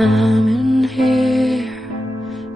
I'm in here.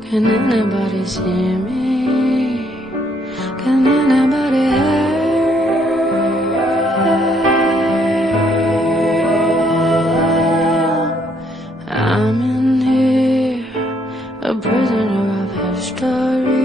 Can anybody see me? Can anybody help? I'm in here, a prisoner of history.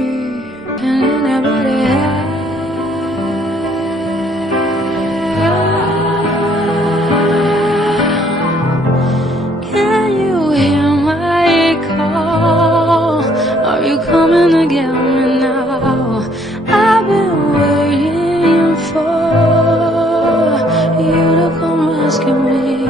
Rescue me.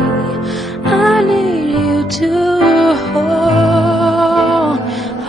I need you to hold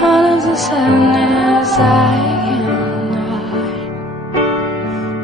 all of the sadness I cannot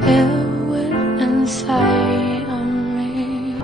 live with inside of me.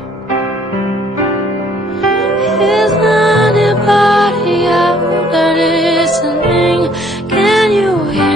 Is anybody out there listening? Can you hear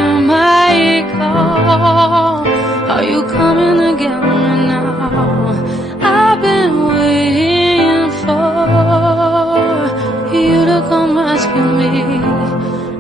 rescue me.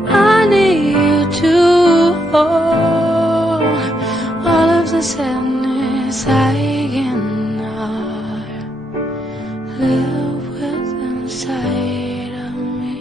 I need you to hold all of the sadness I cannot live with inside of me.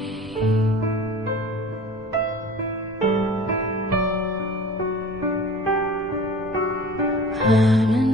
I'm in